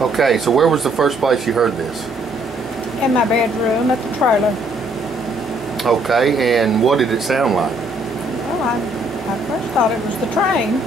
Okay, so where was the first place you heard this? In my bedroom at the trailer. Okay, and what did it sound like? Well, I, I first thought it was the train,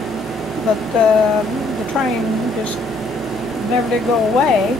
but uh, the train just never did go away.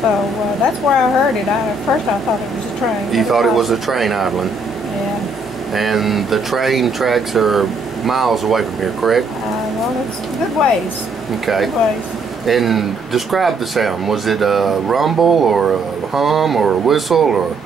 So uh, that's where I heard it. I, at first I thought it was a train. You thought it was a train idling, Yeah. and the train tracks are miles away from here, correct? Uh, well, it's good ways. Okay. Good ways. And describe the sound. Was it a rumble or a hum or a whistle or?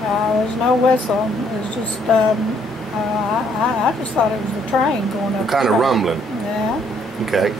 Uh, there's no whistle. It was just, um, uh, I, I just thought it was a train going up. Kind of track. rumbling. Yeah. Okay.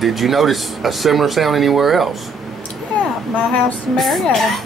Did you notice a similar sound anywhere else? Yeah, my house in Marietta.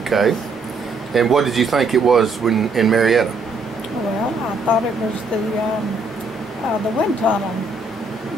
Okay. And what did you think it was when in Marietta? Well, I thought it was the um, uh, the wind tunnel,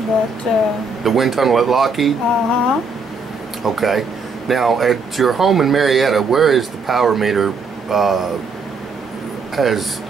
but uh The wind tunnel at Lockheed? Uh huh. Okay. Now, at your home in Marietta, where is the power meter uh, as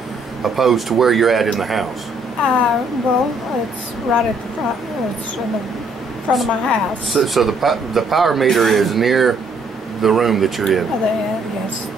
opposed to where you're at in the house? Uh, well, it's right at the front. It's in the front of my house. So, so the the power meter is near the room that you're in, Uh, there, yes.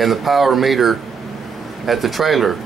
and the power meter at the trailer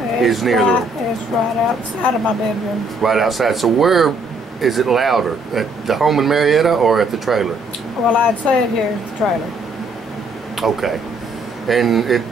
Is near the right, It's right outside of my bedroom. right outside. So where is it louder, at the home in Marietta or at the trailer? Well, I'd say it here at the trailer. Okay. And it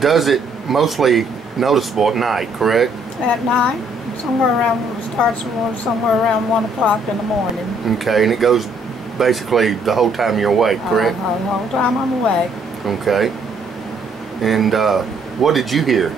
does it mostly noticeable at night, correct? At night, somewhere around, it starts somewhere around 1 o'clock in the morning. Okay, and it goes basically the whole time you're awake, correct? Uh, the whole time I'm awake. Okay. And uh, what did you hear?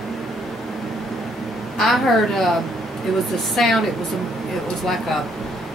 I heard uh, it was a sound. It was a, it was like a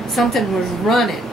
something was running.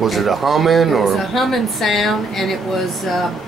Was it a humming It was a humming sound, and it was uh,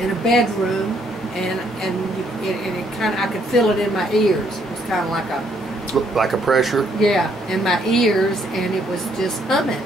in a bedroom, and and you, it, and it kind of I could feel it in my ears. It was kind of like a like a pressure? yeah in my ears, and it was just humming,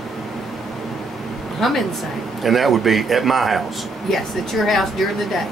humming sound. And that would be at my house. Yes, at your house during the day.